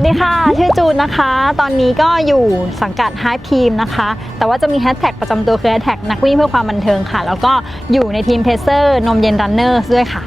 วัสดีค่ะ ชื่อจูนนะคะ ตอนนี้ก็อยู่สังกัด Hype Team นะคะ แต่ว่าจะมีแฮชแท็กประจำตัวคือแฮชแท็กนักวิ่งเพื่อความบันเทิงค่ะ แล้วก็อยู่ในทีมเพเซอร์นมเย็นรันเนอร์ด้วยค่ะ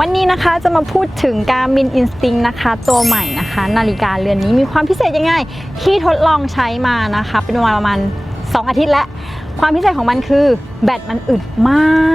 วันนี้นะคะจะมาพูดถึง Garmin Instinct นะคะ ตัวใหม่นะคะ นาฬิกาเรือนนี้มีความพิเศษยังไงที่ทดลองใช้มานะคะ เป็นเวลาประมาณ 2 อาทิตย์แล้ว ความพิเศษของมันคือแบตมันอึดม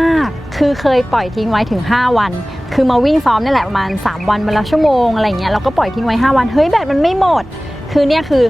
าก คือเคยปล่อยทิ้งไว้ถึง 5 วัน คือมาวิ่งซ้อมนี่แหละประมาณ 3 วันวันละชั่วโมงอะไรเงี้ยเราก็ปล่อยทิ้งไว้ 5 วัน เฮ้ยแบตมันไม่หมด คือเนี่ยคือ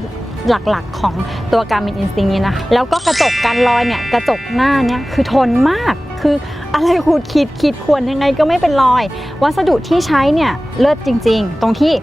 หลักๆของตัว Garmin Instinct นี้นะคะแล้วก็กระจกกันรอยเนี่ยกระจกหน้าเนี่ยคือทนมาก คืออะไรขูดขีดขีดข่วนยังไงก็ไม่เป็นรอย วัสดุที่ใช้เนี่ยเลิศจริง ๆ ตรงที่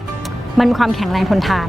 มันมีความแข็งแรงทนทาน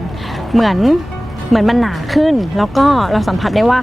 เหมือนเหมือนมันหนาขึ้น แล้วก็เราสัมผัสได้ว่า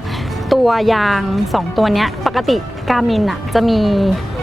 ตัวยาง 2 ตัวเนี้ยปกติกามินอะจะมี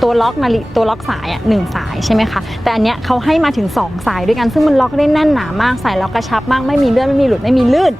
ตัวล็อกนาฬิตัวล็อกสายอะหนึ่งสายใช่ไหมคะแต่อันเนี้ยเขาให้มาถึง 2 สายด้วยกันซึ่งมันล็อกได้แน่นหนามากใส่แล้วกกระชับมากไม่มีเลื่อนไม่มีหลุดไม่มีลื่น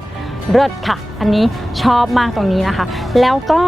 เลิศค่ะ อันนี้ชอบมากตรงนี้นะคะ แล้วก็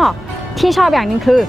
ที่ชอบอย่างหนึงคือ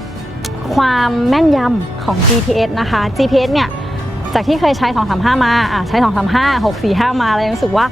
ความแม่นยำของ GPS นะคะ GPS เนี่ย จากที่เคยใช้ 235 มาอะใช้ 235 645 มาแล้วรู้สึกว่า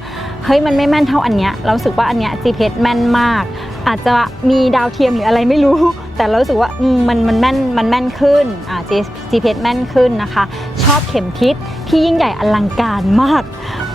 เฮ้ยมันไม่แม่นเท่าอันเนี้ยเรารู้สึกว่าอันเนี้ย GPS แม่นมาก อาจจะมีดาวเทียมหรืออะไรไม่รู้ แต่เรารู้สึกว่ามันมันแม่นมันแม่นขึ้นอ่า GPS แม่นขึ้นนะคะ ชอบเข็มทิศที่ยิ่งใหญ่อลังการมาก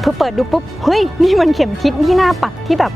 พอเปิดดูปุ๊บเฮ้ยนี่มันเข็มทิศที่หน้าปัดที่แบบ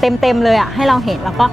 เต็มๆเลยอะให้เราเห็นแล้วก็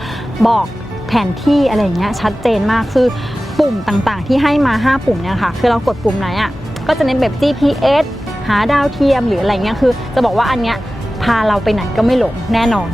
บอกแผนที่อะไรอย่างเงี้ยชัดเจนมากคือปุ่มต่างๆ ที่ให้มา 5 ปุ่มเนี่ยค่ะ คือเรากดปุ่มไหนอะ ก็จะเน้นแบบ GPS หาดาวเทียมหรืออะไรเงี้ยคือ จะบอกว่าอันเนี้ยพาเราไปไหนก็ไม่หลงแน่นอน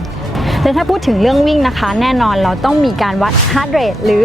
และถ้าพูดถึงเรื่องวิ่งนะคะ แน่นอนเราต้องมีการวัด heart rate หรือ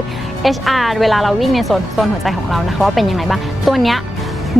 HR เวลาเราวิ่งในโซนโซนหัวใจของเรานะคะว่าเป็นยังไงบ้างตัวเนี้ย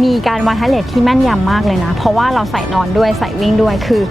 มีการวัด heart rate ที่แม่นยำมากเลยนะ เพราะว่าเราใส่นอนด้วยใส่วิ่งด้วยคือ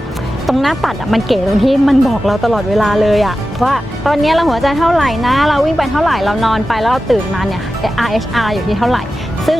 ตรงหน้าปัดอะมันเก๋ตรงที่มันบอกเราตลอดเวลาเลยอะว่าตอนเนี้ยเราหัวใจเท่าไหร่นะ เราวิ่งไปเท่าไหร่เรานอนไปแล้วเราตื่นมาเนี่ย RHR อยู่ที่เท่าไหร่ ซึ่ง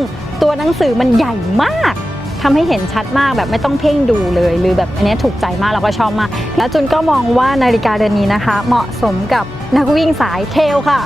ตัวหนังสือมันใหญ่มากทำให้เห็นชัดมากแบบไม่ต้องเพ่งดูเลย หรือแบบอันนี้ถูกใจมากเราก็ชอบมาก แล้วจุนก็มองว่านาฬิกาเรือนนี้นะคะ เหมาะสมกับนักวิ่งสายเทลค่ะ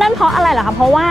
นั่นเพราะอะไรเหรอคะเพราะว่า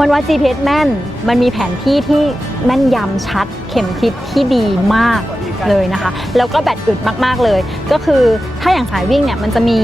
มันวัด GPS แม่น มันมีแผนที่ที่แม่นยำชัด เข็มทิศที่ดีมากเลยนะคะ แล้วก็แบตอึดมากๆเลย ก็คือถ้าอย่างสายวิ่งเนี่ยมันจะมี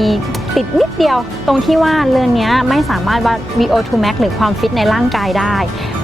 ติดนิดเดียว ตรงที่ว่าเรือนนี้ไม่สามารถวัด VO2 max หรือความฟิตในร่างกายได้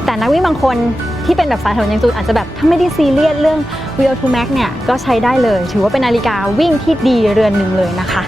แต่นักวิ่งบางคนที่เป็นแบบสายถนนยังจูนอาจจะแบบถ้าไม่ได้ซีเรียสเรื่อง VO2 max เนี่ยก็ใช้ได้เลย ถือว่าเป็นนาฬิกาวิ่งที่ดีเรือนหนึ่งเลยนะคะ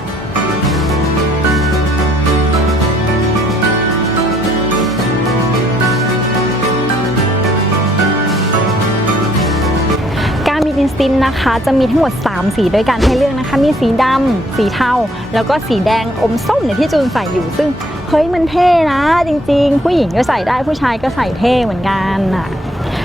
การมีอินนะคะ จะมีทั้งหมด 3 สีด้วยกันให้เลือกนะคะ มีสีดำสีเทา แล้วก็สีแดงอมส้มเนี่ยที่จูนใส่อยู่ ซึ่งเฮ้ยมันเท่นะ จริง ๆ ผู้หญิงก็ใส่ได้ผู้ชายก็ใส่เท่เหมือนกันอะ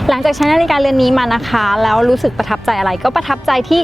หลังจากใช้นาฬิกาเรือนนี้มานะคะ แล้วรู้สึกประทับใจอะไรก็ประทับใจที่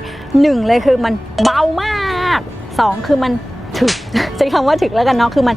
1 เลยคือมันเบามาก 2 คือมันถึกใช้คำว่าถึกแล้วกันเนาะคือมัน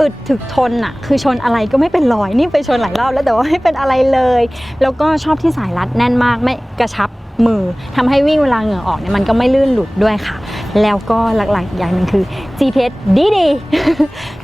อึดถึกทนอะคือชนอะไรก็ไม่เป็นรอยนี่ไปชนหลายรอบแล้วแต่ว่าไม่เป็นอะไรเลย แล้วก็ชอบที่สายรัดแน่นมากไม่กระชับ มือทำให้วิ่งเวลาเหงื่อออกเนี่ยมันก็ไม่ลื่นหลุดด้วยค่ะ แล้วก็หลักๆ อย่างหนึ่งคือ GPS ดีดี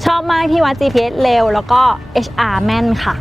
ชอบมากที่วัด GPS เร็วแล้วก็ HR แม่นค่ะ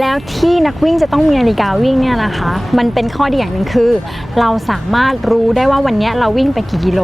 แล้วที่นักวิ่งจะต้องมีนาฬิกาวิ่งเนี่ยนะคะ มันเป็นข้อดีอย่างหนึ่งคือ เราสามารถรู้ได้ว่าวันนี้เราวิ่งไปกี่กิโล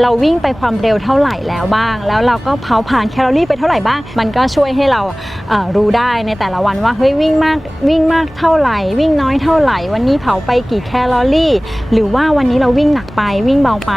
เราวิ่งไปความเร็วเท่าไหร่แล้วบ้าง แล้วเราก็เผาผ่านแคลอรี่ไปเท่าไหร่บ้าง มันก็ช่วยให้เราเรู้ได้ในแต่ละวันว่าเฮ้ยวิ่งมากวิ่งมากเท่าไหร่ วิ่งน้อยเท่าไหร่ วันนี้เผาไปกี่แคลอรี่ หรือว่าวันนี้เราวิ่งหนักไปวิ่งเบาไป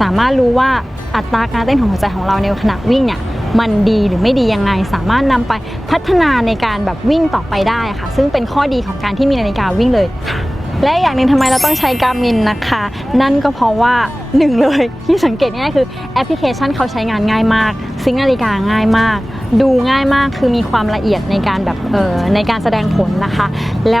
สามารถรู้ว่าอัตราการเต้นของหัวใจของเราในขณะวิ่งเนี่ย มันดีหรือไม่ดียังไง สามารถนำไปพัฒนาในการแบบวิ่งต่อไปได้ค่ะ ซึ่งเป็นข้อดีของการที่มีนาฬิกาวิ่งเลยค่ะและอย่างหนึ่งทำไมเราต้องใช้การมินนะคะ นั่นก็เพราะว่าหนึ่งเลยที่สังเกตง่ายคือแอปพลิเคชันเขาใช้งานง่ายมาก ซิงนาฬิกาง่ายมาก ดูง่ายมากคือมีความละเอียดในการแบบเออในการแสดงผลนะคะ แล้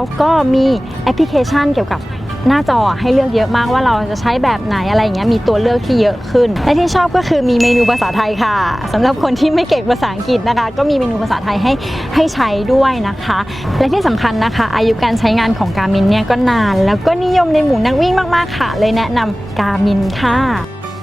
วก็มีแอปพลิเคชันเกี่ยวกับ หน้าจอให้เลือกเยอะมากว่าเราจะใช้แบบไหนอะไรอย่างเงี้ยมีตัวเลือกที่เยอะขึ้น และที่ชอบก็คือมีเมนูภาษาไทยค่ะสำหรับคนที่ไม่เก่งภาษาอังกฤษนะคะ ก็มีเมนูภาษาไทยให้ให้ใช้ด้วยนะคะ และที่สำคัญนะคะ อายุการใช้งานของการมินเนี่ยก็นาน แล้วก็นิยมในหมู่นักวิ่งมากๆค่ะ เลยแนะนำการมินค่ะ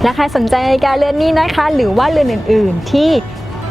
และใครสนใจนาฬิกาเรือนนี้นะคะ หรือว่าเรือนอื่น ๆ ที่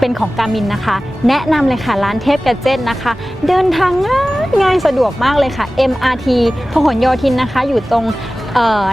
เป็นของกามินนะคะ แนะนำเลยค่ะร้านเทพกระเจ็ตนะคะ เดินทางง่ายง่ายสะดวกมากเลยค่ะ MRT พหลโยธินนะคะ อยู่ตรง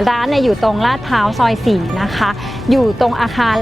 ร้านเนี่ยอยู่ตรงลาดพร้าวซอย4นะคะ อยู่ตรงอาคาร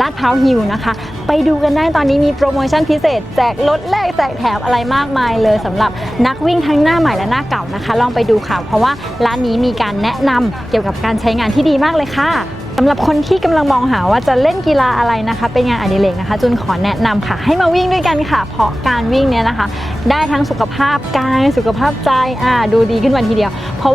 ลาดพร้าวฮิลนะคะ ไปดูกันได้ตอนนี้มีโปรโมชั่นพิเศษ แจกลดแลกแจกแถมอะไรมากมายเลยสำหรับนักวิ่งทั้งหน้าใหม่และหน้าเก่านะคะ ลองไปดูค่ะ เพราะว่าร้านนี้มีการแนะนำเกี่ยวกับการใช้งานที่ดีมากเลยค่ะ สำหรับคนที่กำลังมองหาว่าจะเล่นกีฬาอะไรนะคะ เป็นงานอดิเรกนะคะ จุนขอแนะนำค่ะ ให้มาวิ่งด้วยกันค่ะ เพราะการวิ่งเนี่ยนะคะ ได้ทั้งสุขภาพกายสุขภาพใจอ่าดูดีขึ้นวันทีเดียว เพราะ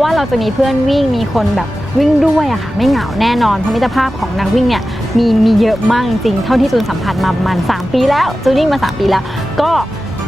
ว่าเราจะมีเพื่อนวิ่งมีคนแบบวิ่งด้วยอะค่ะ ไม่เหงาแน่นอนเพราะมิตรภาพของนักวิ่งเนี่ยมีมีเยอะมากจริงๆเท่าที่จูนสัมผัสมาประมาณ3ปีแล้วจูนวิ่งมา 3 ปีแล้ว ก็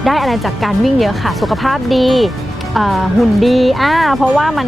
ได้อะไรจากการวิ่งเยอะค่ะ สุขภาพดี หุ่นดีอ่าเพราะว่ามัน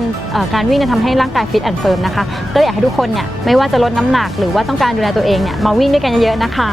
การวิ่งเนี่ยทำให้ร่างกายฟิตแอนด์เฟิร์มนะคะ ก็อยากให้ทุกคนเนี่ยไม่ว่าจะลดน้ำหนักหรือว่าต้องการดูแลตัวเองเนี่ยมาวิ่งด้วยกันเยอะๆนะคะ